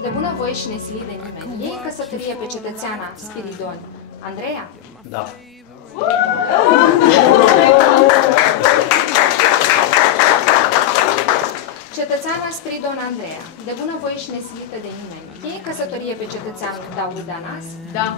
de bunăvoie și nesilit de nimeni. Ei căsătorie pe cetățeana Spiridon. Andreea? Da. Cetățeana Spiridon Andreea, de bunăvoie și nesilită de nimeni. Ei căsătorie pe cetățeanul David Danas? Da.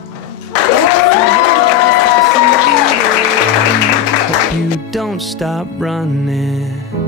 you don't stop running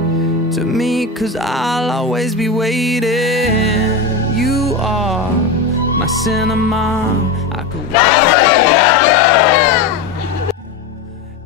to me cause I'll always be waiting. You are my cinema. I could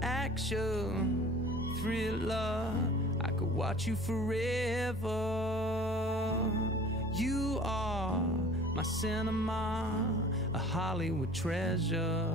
action thriller. I could watch you forever. You are my cinema a Hollywood treasure.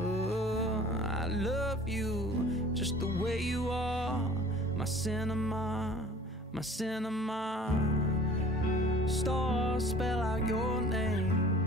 Oh, I love you just the way you are cinema, my cinema. Stars spell out your name,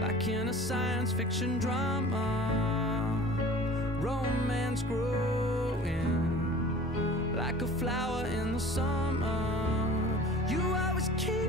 like in a science fiction drama. Romance growing, like a flower in the summer. You always keep.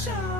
sunshine.